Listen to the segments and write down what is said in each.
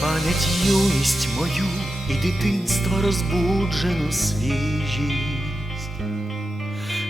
пам'ять юність мою і дитинства розбуджену свіжість,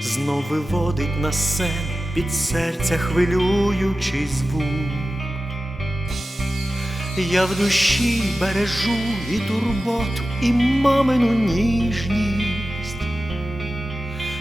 знов виводить на сцену під серця хвилюючий звук. Я в душі бережу і турботу, і мамину ніжність,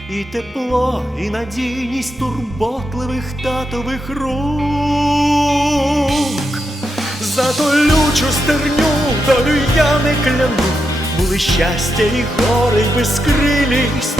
і тепло, і надійність турботливих татових рук. За ту лючу стерню долю я не кляну, були щастя і горе, і безкрилість,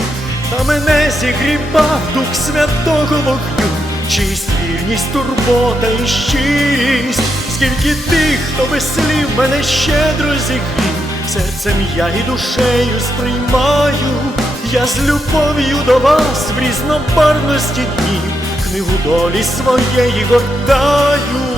та мене зігрівав дух святого вогню, чисть вірність, турбота і щирість, скільки тих, хто без слів мене щедро зігрів, серцем я і душею сприймаю, я з любов'ю до вас в різнобарвності днів, книгу долі своєї гортаю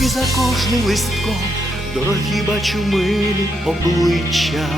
і за кожним листком дорогі бачу милі обличчя,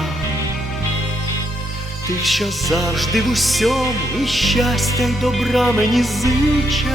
тих, що завжди в усьому і щастя й добра мені зичать.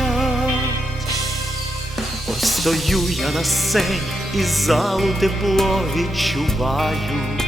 Ось стою я на сцені і залу тепло відчуваю.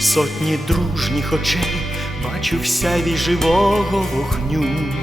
Сотні дружніх очей бачу в сяйві живого вогню.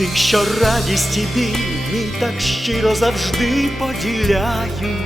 Тих, що радість і біль мій так щиро завжди поділяють,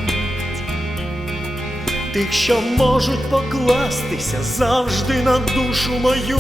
тих, що можуть покластися завжди на душу мою,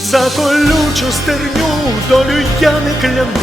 за колючу стерню долю я не кляну,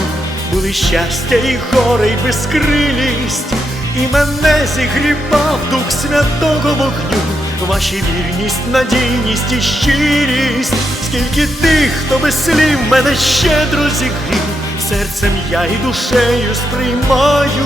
були щастя і горе, і безкрилість, і мене зігрівав дух святого вогню, ваші вірність, надійність і щирість, скільки тих, хто без слів мене щедро зігрів, серцем я і душею сприймаю,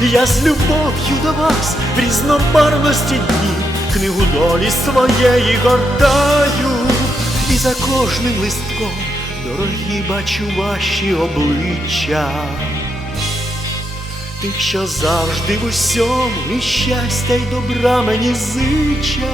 я з любов'ю до вас в різнобарвності днів, книгу долі своєї гортаю, і за кожним листком дорогі бачу ваші обличчя тих, що завжди в усьому і щастя й добра мені зичать.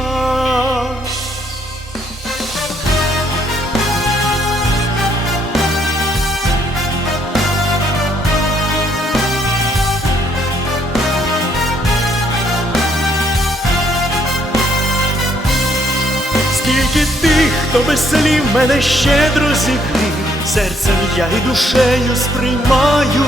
Скільки тих, хто без слів мене щедро зігрів, серцем я і душею сприймаю,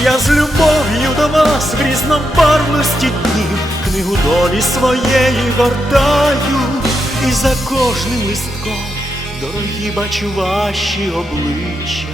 я з любов'ю до вас в різнобарвності днів, книгу долі своєї гортаю, і за кожним листком дорогі бачу ваші обличчя.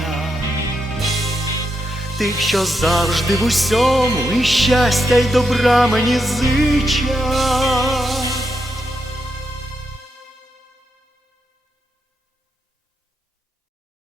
Тих, що завжди в усьому і щастя й добра мені зичать.